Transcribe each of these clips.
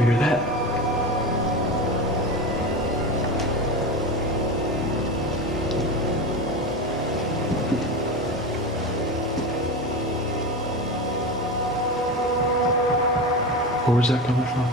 You hear that? Where was that coming from?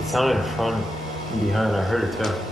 It sounded in front and behind. I heard it too.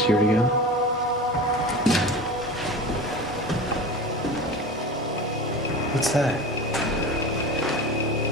Just it again? What's that?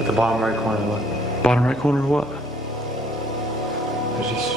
At the bottom right corner, what? Bottom right corner or what? There's just.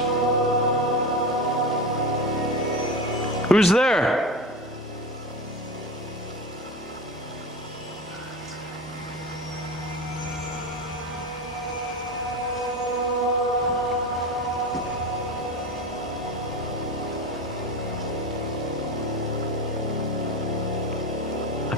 Who's there?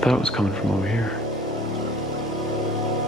Thought it was coming from over here.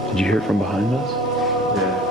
Did you hear it from behind us? Yeah.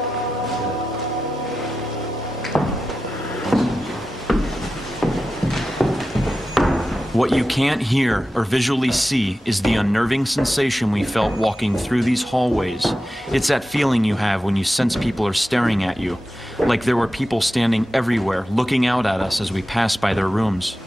What you can't hear or visually see is the unnerving sensation we felt walking through these hallways. It's that feeling you have when you sense people are staring at you, like there were people standing everywhere, looking out at us as we passed by their rooms.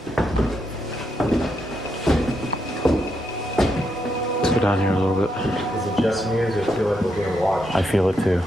Go down here a little bit. Is it just me or does it feel like we're being watched? I feel it too.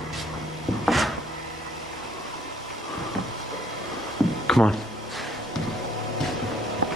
Come on.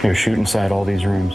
Here, shoot inside all these rooms.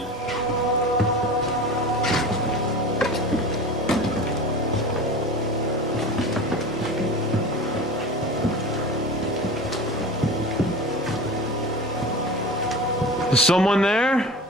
Is someone there?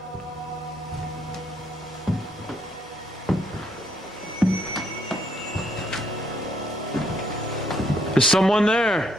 Is someone there?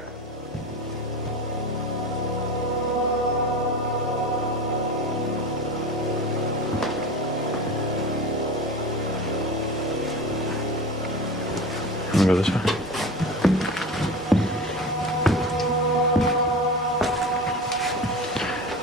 I'm gonna go this way.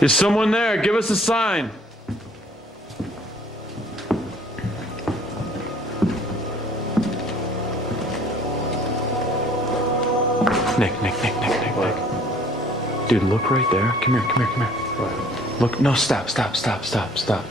Is someone there? Give us a sign. Nick, Nick, Nick, Nick, Nick, Nick. Dude, look right there. Come here, come here, come here. Look, no, stop, stop, stop, stop, stop.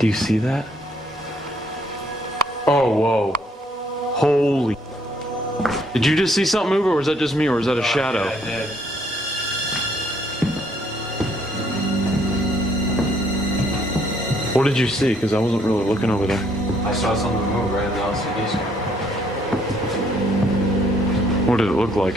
Do you see that? Oh, whoa. Holy. Did you just see something move, or was that just me, or was that a uh, shadow? Yeah, I did. What did you see? Because I wasn't really looking over there. I saw something move right in the LCD screen. What did it look like?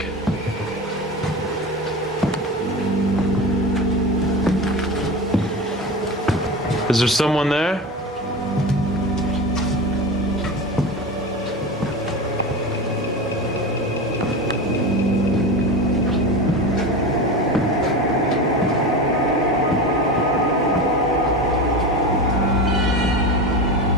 Is there someone there?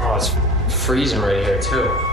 Oh, it's freezing right here too.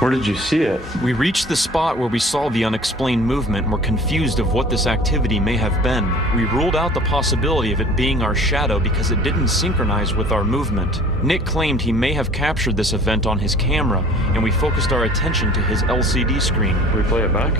Where did you see it? We reached the spot where we saw the unexplained movement and were confused of what this activity may have been. We ruled out the possibility of it being our shadow because it didn't synchronize with our movement. Nick claimed he may have captured this event on his camera, and we focused our attention to his LCD screen. Can we play it back?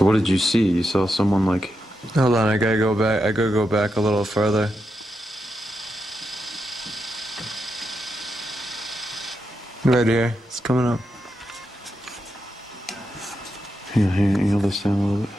So what did you see? You saw someone like Hold on, I gotta go back. I gotta go back a little further. Right here. It's coming up. Hang on, hang on, hang this down a little bit.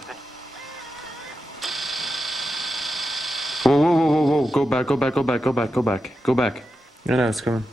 Whoa, whoa, whoa, whoa, whoa! Go back, go back, go back, go back, go back, go back. No, no, it's coming.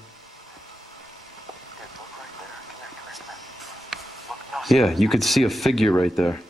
Yeah, you could see a figure right there.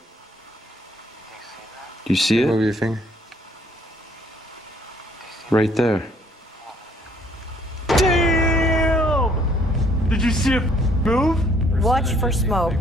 Do you see it? Move your finger. Right there. Damn! Did you see it move? Watch for smoke.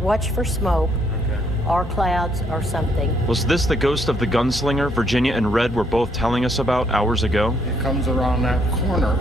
Watch for smoke. Okay. Or clouds or something. Was this the ghost of the gunslinger Virginia and Red were both telling us about hours ago? It comes around that corner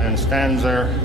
and stands there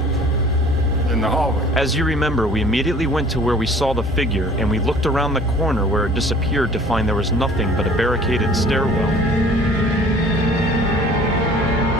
in the hallway. As you remember, we immediately went to where we saw the figure and we looked around the corner where it disappeared to find there was nothing but a barricaded stairwell.